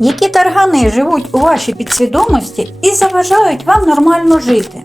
які таргани живуть у вашій підсвідомості і заважають вам нормально жити.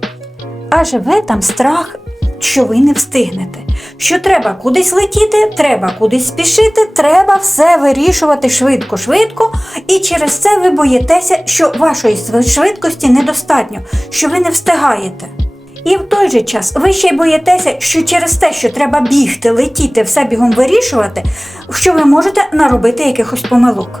А живе там страх, що ви не встигнете. Що треба кудись летіти, треба кудись спішити, треба все вирішувати швидко-швидко, і через це ви боїтеся, що вашої швидкості недостатньо, що ви не встигаєте. І в той же час ви ще й боїтеся, що через те, що треба бігти, летіти, все бігом вирішувати, що ви можете наробити якихось помилок.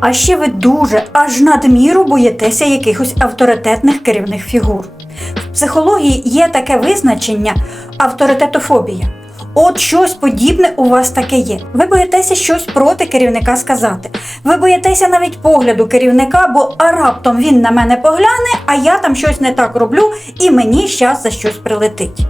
А ще ви дуже аж надміру боїтеся якихось авторитетних керівних фігур. В психології є таке визначення авторитетофобія. От щось подібне у вас таке є. Ви боїтеся щось проти керівника сказати. Ви боїтеся навіть погляду керівника, бо а раптом він на мене погляне, а я там щось не так роблю, і мені щас за щось прилетить.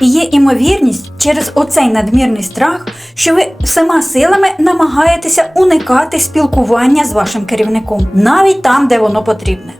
І є імовірність через оцей надмірний страх, що ви всіма силами намагаєтеся уникати спілкування з вашим керівником, навіть там, де воно потрібне.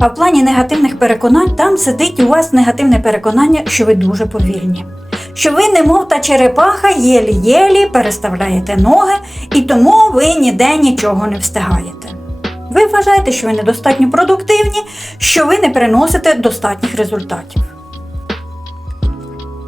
А в плані негативних переконань там сидить у вас негативне переконання, що ви дуже повільні. Що ви, немов та черепаха, єлі-єлі переставляєте ноги, і тому ви ніде нічого не встигаєте. Ви вважаєте, що ви недостатньо продуктивні, що ви не приносите достатніх результатів.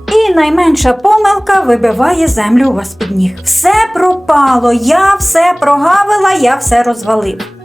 І найменша помилка вибиває землю у вас під ніг. Все пропало, я все прогавила, я все розвалив.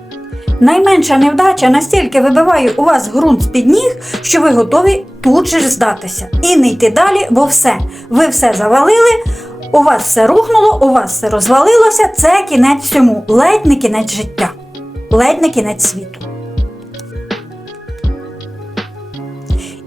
Найменша невдача настільки вибиває у вас ґрунт з-під ніг, що ви готові тут же здатися і не йти далі, бо все. Ви все завалили, у вас все рухнуло, у вас все розвалилося. Це кінець всьому, ледь не кінець життя, ледь не кінець світу.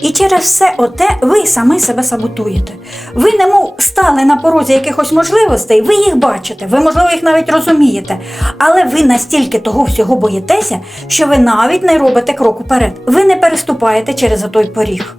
І через все оте ви самі себе саботуєте. Ви немов стали на порозі якихось можливостей, ви їх бачите, ви, можливо, їх навіть розумієте. Але ви настільки того всього боїтеся, що ви навіть не робите крок уперед. Ви не переступаєте через той поріг.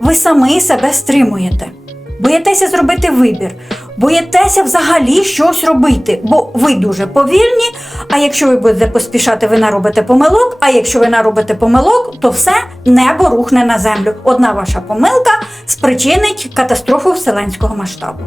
Ви самі себе стримуєте. Боїтеся зробити вибір, боїтеся взагалі щось робити, бо ви дуже повільні. А якщо ви будете поспішати, ви наробите помилок. А якщо ви наробите помилок, то все небо рухне на землю. Одна ваша помилка спричинить катастрофу вселенського масштабу.